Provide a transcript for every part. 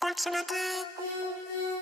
Кольцами ты,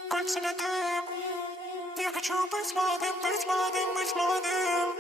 кольцами ты. Я хочу быть молодым, быть молодым, быть молодым.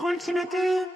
Кольцами ты,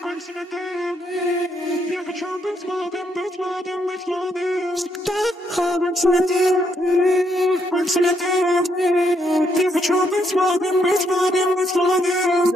кольцами ты. Я хочу быть молодым, быть молодым, быть молодым. Всегда кольцами ты, кольцами ты. Я хочу быть молодым, быть молодым, быть молодым.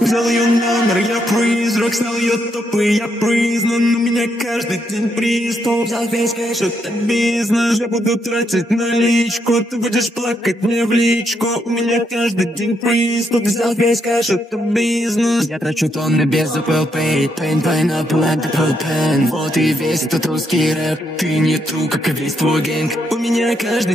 Взял ее номер, я призрак, снял ее топы, я признан У меня каждый день приступ Взял весь кэш, это бизнес Я буду тратить наличку, ты будешь плакать мне в личку У меня каждый день приступ Взял весь кэш, это бизнес. Я трачу тонны без Apple Pay Pain, pineapple and apple pen. Вот и весь этот русский рэп Ты не тру, как и весь твой гэнг. У меня каждый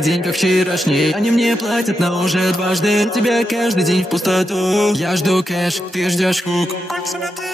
день как вчерашний Они мне платят, но уже дважды. Тебя каждый день в пустоту. Я жду кэш, ты ждешь хук Кольцами ты,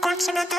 кольцами ты.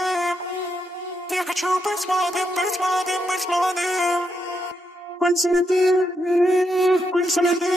Я хочу быть молодым, быть молодым, быть молодым. Кольцами ты, кольцами ты.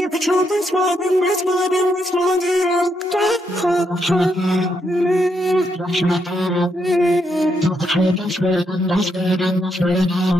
Я хочу быть молодым, быть молодым, быть молодым.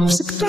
Всегда.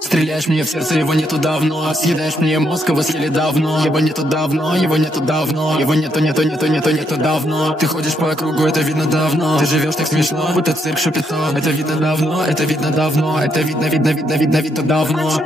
Стреляешь мне в сердце, его нету давно. Съедаешь мне мозг, его съели давно. Его нету давно, его нету давно. Его нету, нету, нету, нету, нету давно. Ты ходишь по кругу, это видно давно. Ты живешь так смешно, будто цирк шапито Это видно давно, это видно давно. Это видно, видно, видно, видно, видно давно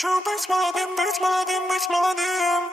ты. Я хочу быть молодым, быть молодым, быть молодым.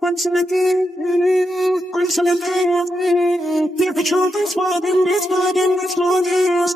Кольцами ты, кольцами ты. Я хочу быть молодым, быть молодым, быть молодым.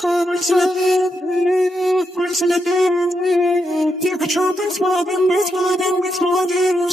Кольцами ты, кольцами ты. Я хочу быть молодым, быть молодым, быть молодым.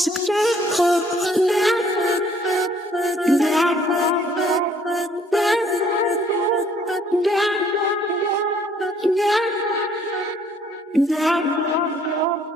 Всегда.